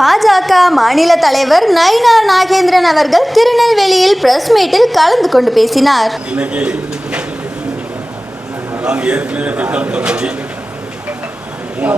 பாஜக மாநில தலைவர் நயினார் நாகேந்திரன் அவர்கள் திருநெல்வேலியில் பிரஸ் மீட்டில் கலந்து கொண்டு பேசினார். இன்னைக்கு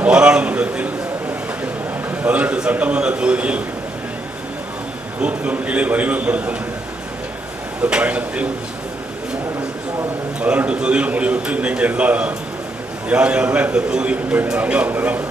பாராளுமன்றத்தில் பதினெட்டு சட்டமன்ற தொகுதியில் பூத் கமிட்டிகளை வலிமைப்படுத்தும் இந்த பயணத்தில் பதினெட்டு தொகுதிகள் முடிவுட்டு இன்னைக்கு எல்லா யார் யாரெல்லாம் இந்த தொகுதிக்கு போயிருந்தாங்களோ அவங்கெல்லாம்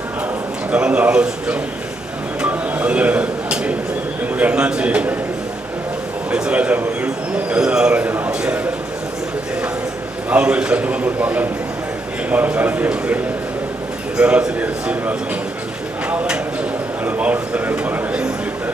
கலந்து ஆலோசித்தோம். எங்களுடைய அண்ணாச்சி லட்சராஜா அவர்கள் கருது நாகராஜன் அவர்கள் நாகர்கோவில் சட்டமன்ற உறுப்பினர் எம்ஆர் காந்தி அவர்கள் பேராசிரியர் சீனிவாசன் அவர்கள் அந்த மாவட்ட தலைவர் பரமேஸ்வரன் உள்ளிட்ட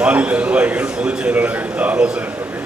மாநில நிர்வாகிகள் பொதுச் செயலாளர் ஆலோசனை பண்ணி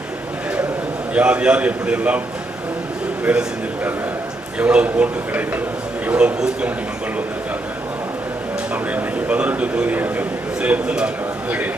யார் யார் எப்படியெல்லாம் வேலை செஞ்சுருக்காங்க எவ்வளவு ஓட்டு கிடைக்கும் எவ்வளவு பூத் கமிட்டி மெம்பர்கள் வந்திருக்காங்க அப்படி இன்னைக்கு பதினெட்டு தொகுதிகள் சேர்த்து நாங்கள் வந்து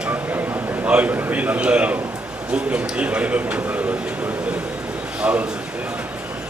ஆய்வு பண்ணி நல்ல ஊக்கமிட்டி கமிட்டியை குறித்து ஆலோசித்து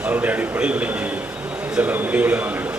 அதனுடைய அடிப்படையில் இன்னைக்கு சில முடிவுகளை நாங்கள்